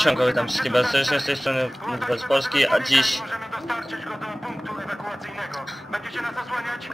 Siemanko, witam wszystkich bardzo serdecznie z tej strony z Polski, a dziś, Możemy dostarczyć go do punktu ewakuacyjnego. Będziecie nas osłaniać?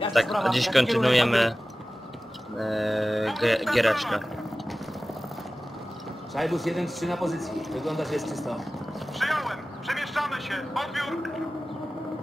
Jasna tak, a dziś kontynuujemy e, giereczkę. Szajbus 1-3 na pozycji. Wygląda, że jest czysto. Przyjąłem. Przemieszczamy się. Odbiór.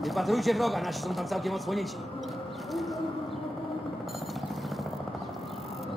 Wypatrujcie wroga, nasi są tam całkiem odsłonięci.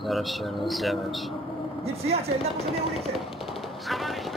Zaraz się zjawiać. Nieprzyjaciel na poziomie ulicy! Somebody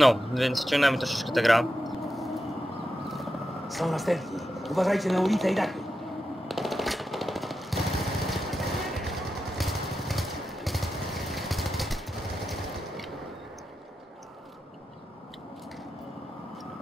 No, więc ciągnęmy troszeczkę tę gra. Są następni. Uważajcie na ulicę i dachy.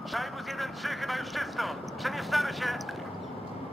Szajbus 1-3 chyba już czysto. Przemieszczamy się.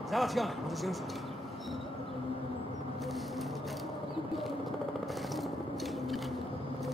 Załatwione, może się ruszać.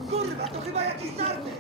Kurwa, to chyba jakiś czarny!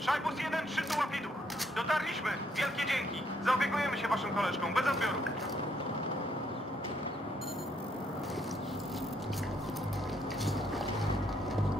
Szajbus 1-3 tu łapidu. Dotarliśmy. Wielkie dzięki. Koleżką. Bez odbioru.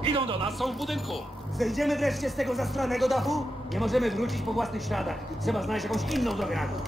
Idą do nas, są w budynku. Zejdziemy wreszcie z tego zastranego dachu? Nie możemy wrócić po własnych śladach. Trzeba znaleźć jakąś inną drogę na dół.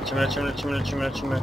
Lecimy, lecimy, lecimy, lecimy, lecimy.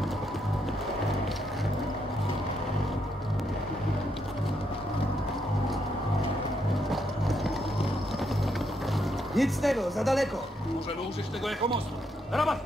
Nic z tego, za daleko. Możemy użyć tego jako mostu. Rabat!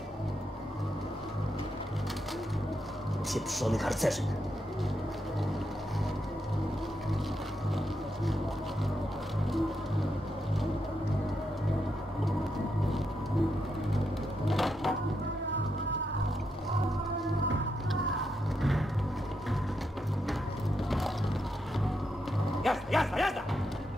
Pieprzony harcerzyk.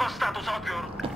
Wasz status odbiór?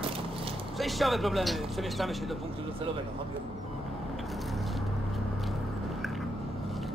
Przejściowe problemy. Przemieszczamy się do punktu docelowego. Odbiór.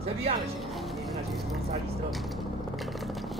Zabijamy się. Miejmy nadzieję, że.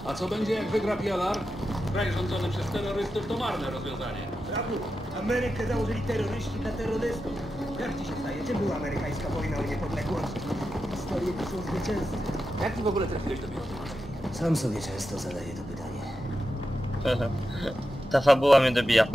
A co będzie, jak wygra PLR? Kraj rządzony przez terrorystów to marne rozwiązanie. Rabu, Amerykę założyli terroryści dla terrorystów. Jak ci się zdaje, czym była amerykańska wojna o niepodległość? Historie piszą zwycięzcy. Jak ty w ogóle trafiłeś do biura? Sam sobie często zadaję to pytanie. Ta fabuła mnie dobija.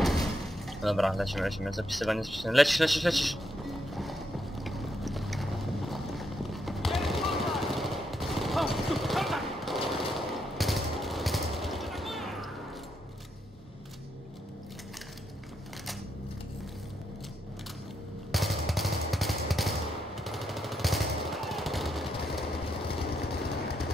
Dobra, lecimy, lecimy. Zapisywanie z Lecisz, lecisz, lecisz.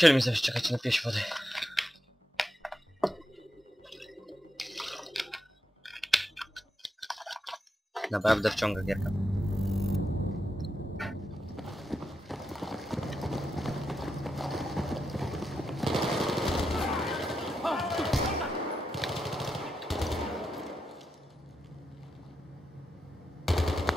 Musieli mi zawsze czekać na pieś wody. Naprawdę wciąga gierka.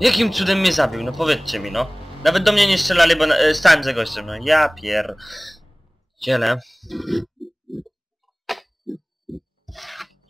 Jakim cudem mnie zabił? No powiedzcie mi, no. Nawet do mnie nie strzelali, bo na, e, stałem za gościem, no. Ja pier... Ciele.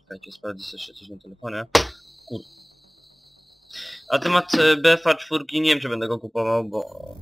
Czekajcie, sprawdzę jeszcze coś na telefonie. Kur... A temat e, BFA 4 nie wiem, czy będę go kupował, bo...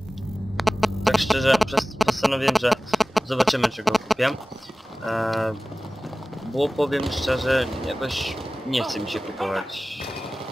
Tak szczerze, postanowiłem, że zobaczymy, czy go kupię. E, bo powiem szczerze, jakoś nie chce mi się kupować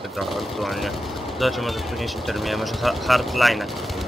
tego aktualnie. Zobaczę może w późniejszym terminie, może ha hardline kupimy.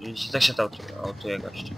Widzicie tak się to autuje goście.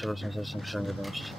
Przepraszam, zaraz nie przyjąłem wiadomości.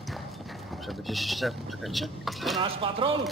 Muszę być jeszcze, czekajcie. Nasz patrol!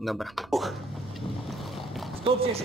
Dobra. Skupcie się!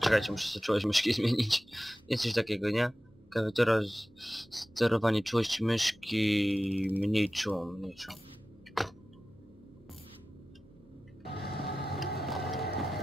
Czekajcie, muszę sobie czułość myszki zmienić. Jest coś takiego, nie? Klawiatura, sterowanie czułości myszki, mniej czułą, mniej czułą.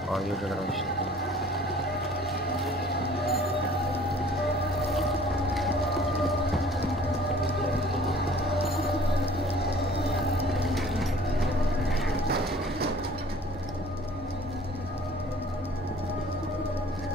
O, już się.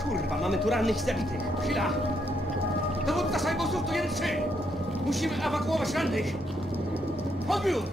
Kurwa, mamy tu rannych zabitych. Szajbusów tu 1-3! Musimy ewakuować rannych! Odbiór!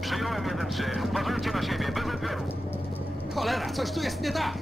Przyjąłem 1-3. Uważajcie na siebie, bez odbioru. Cholera, coś tu jest nie tak!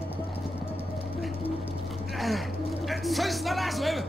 Coś znalazłem!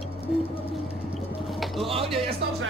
O, nie jest dobrze!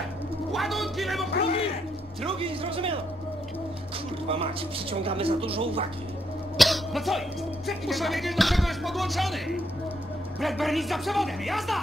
Ładunki lewoprawne! Drugi, zrozumiano! Kurwa mać, przyciągamy za dużo uwagi. No co jest? Muszę wiedzieć, do czego jest podłączony! Bradburn za przewodem, jazda!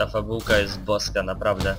Ta fabułka jest boska, naprawdę.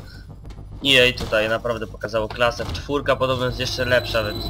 EA tutaj naprawdę pokazało klasę. W czwórka podobno jest jeszcze lepsza, więc...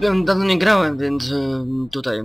dawno nie grałem, więc ym, tutaj...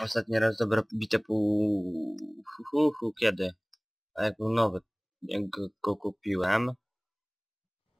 Ostatni raz dobra bite pół... Hu, hu, hu, kiedy? A jak był nowy, jak go, kupiłem...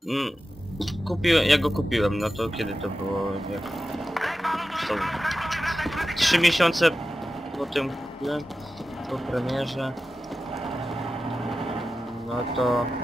Mm, kupiłem, jak go kupiłem, no to kiedy to było? Jak... Trzy miesiące po tym kupiłem, po premierze. No to... Może ich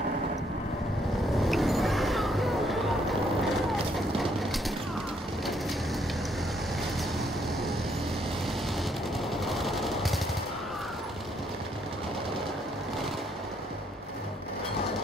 troszkę gwałtujemy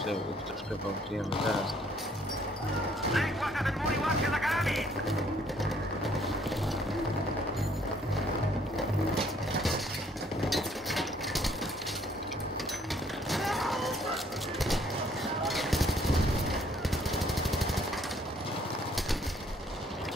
teraz. Zygła na ten mur i łap się za karabin!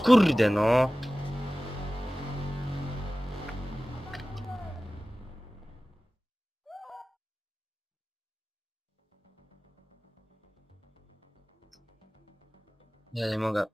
Kurde no! Ja nie mogę.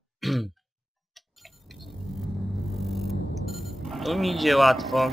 Tu mi idzie łatwo.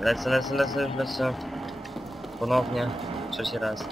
Lecę, lecę, lecę, już lecę. Ponownie. Trzeci raz.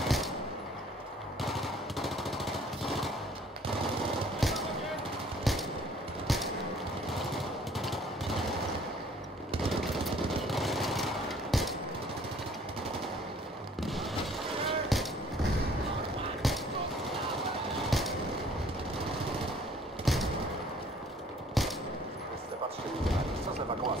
Salut,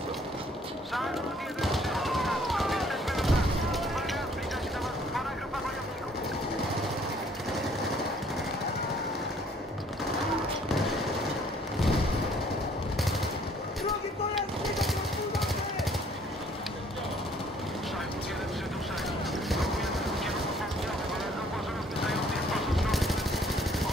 jeden,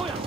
trzy,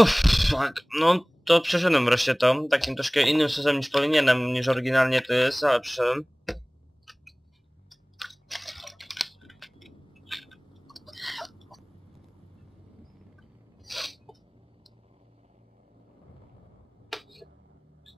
Uff, fuck. No to przeszedłem wreszcie to. Takim troszkę innym sposobem niż powinienem, niż oryginalnie to jest, ale przeszedłem.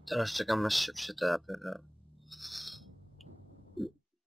Teraz czekam aż się przytapie.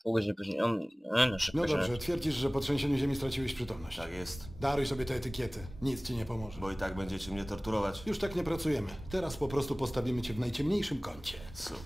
No. Godziny później. On, no, no szybko No się... dobrze, twierdzisz, że po trzęsieniu ziemi straciłeś przytomność. Tak jest, Daruj sobie tę etykietę, nic ci nie pomoże. bo i tak będziecie mnie torturować. Już tak nie pracujemy. Teraz po prostu postawimy cię w najciemniejszym kącie. Super.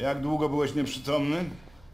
Jak długo byłeś nieprzytomny?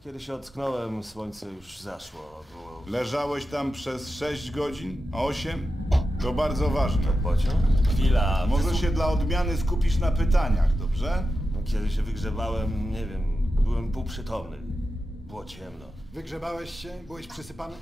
Kiedy się ocknąłem, słońce już zaszło. Było... Leżałeś tam przez 6 godzin? 8? To bardzo ważne. Pociąg? Chwila. Może się dla odmiany skupisz na pytaniach, dobrze? Kiedy się wygrzebałem, nie wiem, byłem półprzytomny. Było ciemno. Wygrzebałeś się? Byłeś przysypany?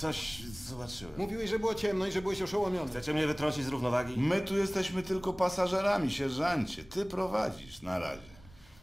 Coś zobaczyłem. Mówiłeś, że było ciemno i że byłeś oszołomiony. Chcecie mnie wytrącić z równowagi? My tu jesteśmy tylko pasażerami, sierżancie. Ty prowadzisz na razie.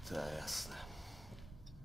Tak, jasne.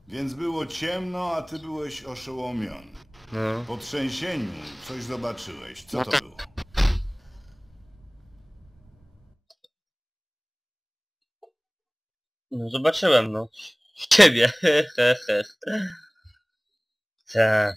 Więc było ciemno, a ty byłeś oszołomiony. No. Po trzęsieniu coś zobaczyłeś. Co No to tak. było? No zobaczyłem, no. Ciebie. Tak.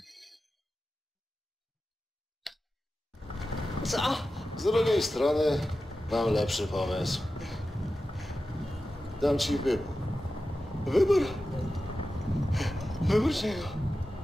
Z drugiej strony mam lepszy pomysł. Dam ci wybór. Wybór? Wybór czego?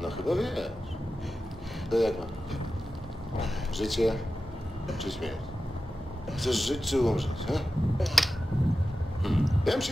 No chyba wiesz. To jak mam? Życie czy śmierć? Chcesz żyć czy umrzeć, he? Hmm. Dam ci...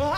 O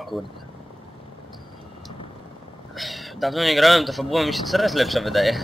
kurde. Dawno nie grałem, to fabuła mi się coraz lepsza wydaje.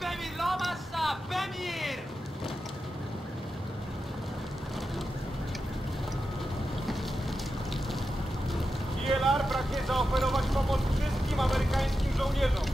Bemir, Lomasa! Bemir! ILR pragnie zaoferować pomoc wszystkim amerykańskim żołnierzom.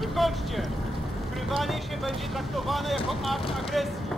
Wychodźcie! Ukrywanie się będzie traktowane jako akt agresji.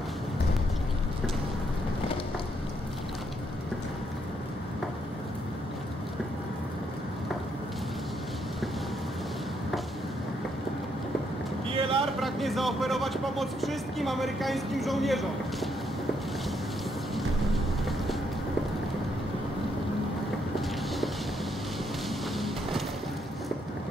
ILR pragnie zaoferować pomoc wszystkim amerykańskim żołnierzom.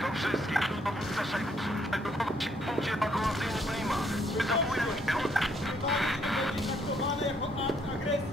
Do wszystkich dowódca szajbów. Ewakuować się w punkcie ewakuacyjnym Lima. Wycofują się. Ukrywanie się będzie traktowane jako akt agresji.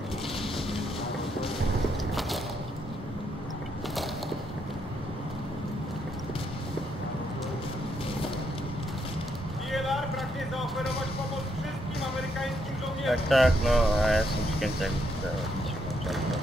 ILR pragnie zaoferować pomoc wszystkim amerykańskim żołnierzom. Tak, tak, no, a ja jestem święty jak nic się włącza, no.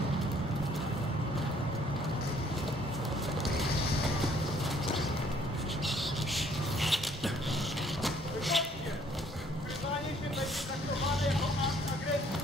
Ukrywanie się będzie traktowane jako akt agresji.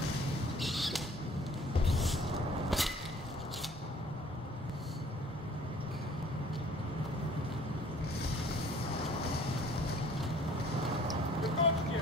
Wychodźcie!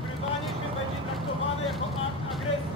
Ukrywanie się będzie traktowane jako akt agresji.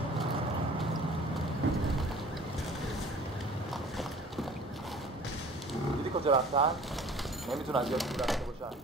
دیدی کجا رفتن؟ نمیتونن زیاد دور رفته باشن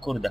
Kurde.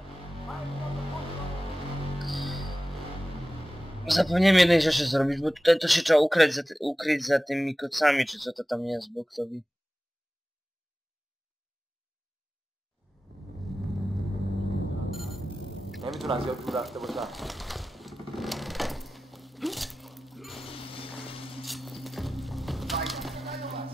Zapomniałem jednej rzeczy zrobić, bo tutaj to się trzeba ukryć za, ty- ukryć za tymi kocami, czy co to tam jest, bo kto wie. 就是要做这个，是不是？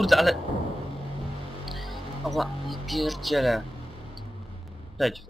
Kurde, ale... Ała, nie pierdzielę. Przejdź.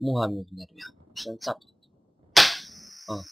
Mucha mnie wnerwia. Muszę capnąć. O.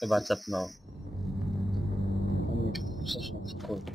Chyba capnął. On mnie przeszło w kurde.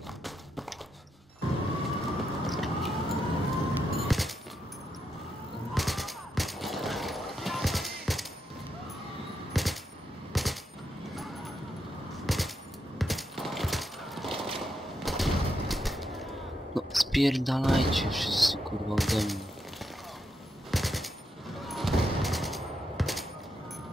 No spierdalajcie wszyscy kurwa ode mnie.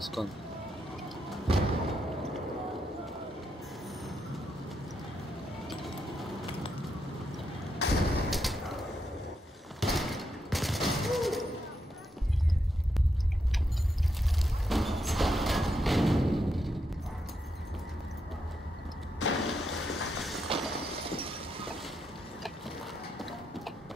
確かに。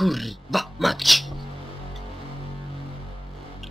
Kurwa mać!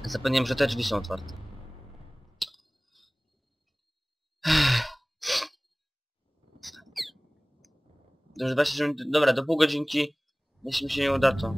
Zapomniałem, że te drzwi są otwarte. Dobrze, właśnie, że... Dobra, do pół godzinki. Jeśli mi się nie uda, to...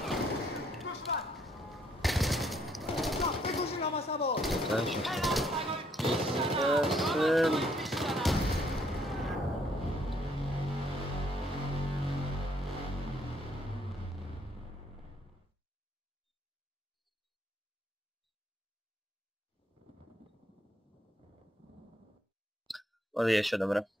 Odjedzie się, dobra. Chowając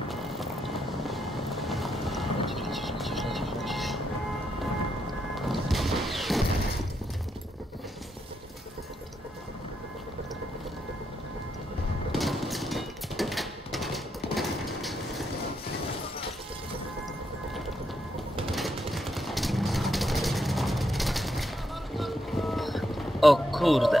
kurde.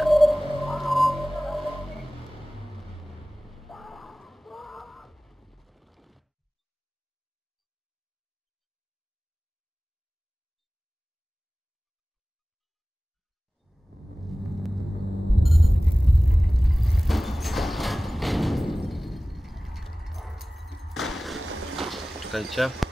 Czekajcie.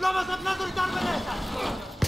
Zobacz, na prawo i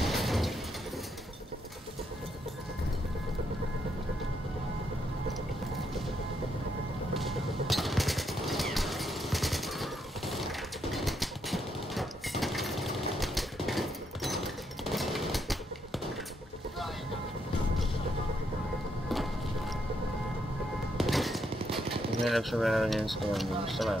Najlepsze, bo ja nawet nie wiem skąd oni strzelają.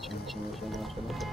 Ciągnijcie mnie, ciągnijcie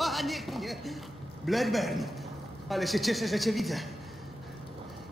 a niech mnie... Blackburn, ale się cieszę, że cię widzę.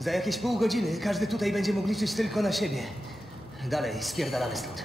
Za jakieś pół godziny każdy tutaj będzie mógł liczyć tylko na siebie. Dalej, spierdalamy stąd.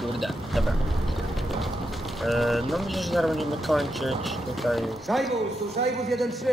Kurde, dobra. E, no myślę, że zaraz będziemy kończyć tutaj. Szajbus, tu Szajbus 1-3.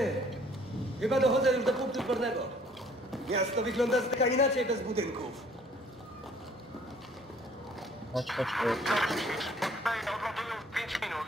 Chyba dochodzę już do punktu zbornego. Miasto wygląda zdeka inaczej bez budynków. Chodź, chodź, chodź. Odlatują w 5 minut.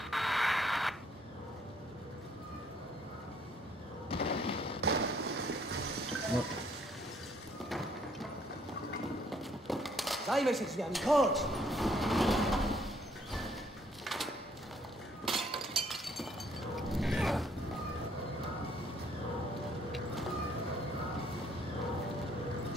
Zajmę się drzwiami, chodź!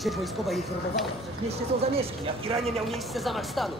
Sieć wojskowa informowała, że w mieście są zamieszki, a w Iranie miał miejsce zamach stanu.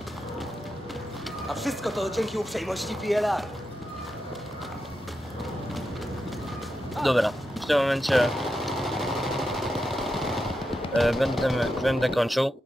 A wszystko to dzięki uprzejmości PLR. Dobra, w tym momencie e, będę, będę kończył.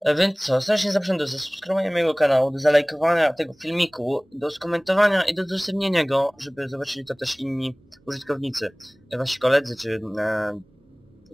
E, więc co, serdecznie zapraszam do zasubskrybowania mojego kanału, do zalajkowania tego filmiku, do skomentowania i do udostępnienia go, żeby zobaczyli to też inni użytkownicy, e, wasi koledzy, czy e,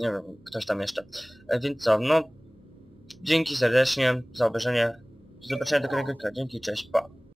nie wiem, ktoś tam jeszcze. E, więc co, no dzięki serdecznie za obejrzenie, do zobaczenia do kolejnego, dzięki, cześć, pa.